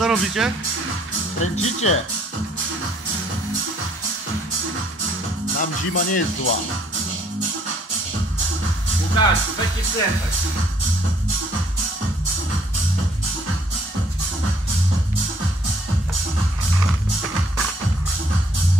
Co robicie? Kręcicie. Nam zima nie jest zła. Łukasz, weź nie kręcać.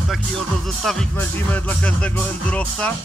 Taki oto zestawik na zimę dla każdego endurowca.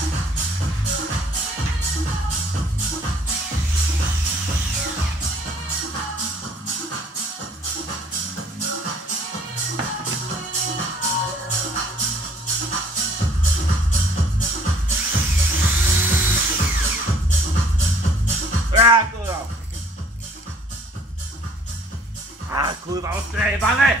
A kurwa, ostre jebane!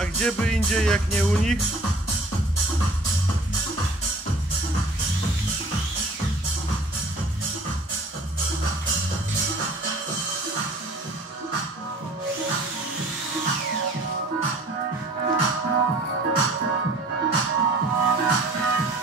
A gdzie by indziej jak nie u nich?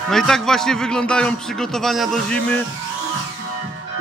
No i tak właśnie wyglądają przygotowania do zimy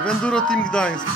w Enduro Team Gdańsk.